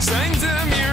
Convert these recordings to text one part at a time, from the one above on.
Sanctum you.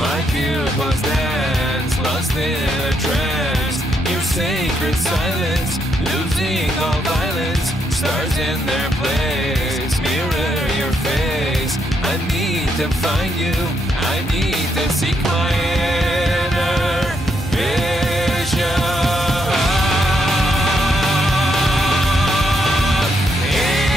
My pupils dance, lost in a trance. Your sacred silence, losing all violence. Stars in their place, mirror your face. I need to find you. I need to seek my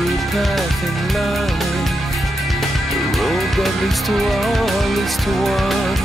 only path in life. The road that leads to all leads to one.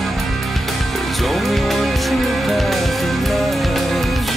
There's only one true path in life.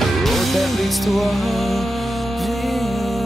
The road that leads to all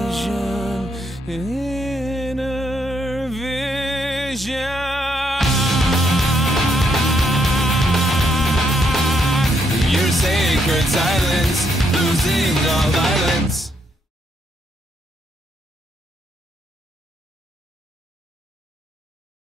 vision. Inner vision. Your sacred silence, losing all violence.